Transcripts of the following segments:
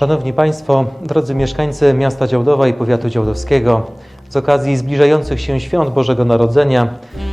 Szanowni Państwo, drodzy mieszkańcy miasta Działdowa i powiatu działdowskiego, z okazji zbliżających się świąt Bożego Narodzenia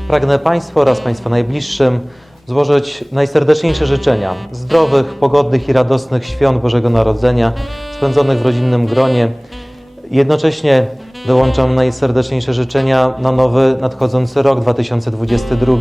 pragnę Państwu oraz Państwa najbliższym złożyć najserdeczniejsze życzenia zdrowych, pogodnych i radosnych świąt Bożego Narodzenia spędzonych w rodzinnym gronie. Jednocześnie dołączam najserdeczniejsze życzenia na nowy nadchodzący rok 2022.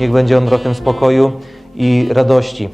Niech będzie on rokiem spokoju i radości.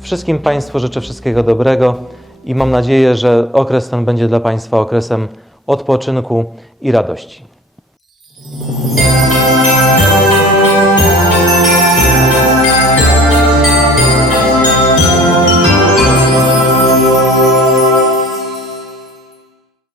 Wszystkim Państwu życzę wszystkiego dobrego i mam nadzieję, że okres ten będzie dla Państwa okresem odpoczynku i radości.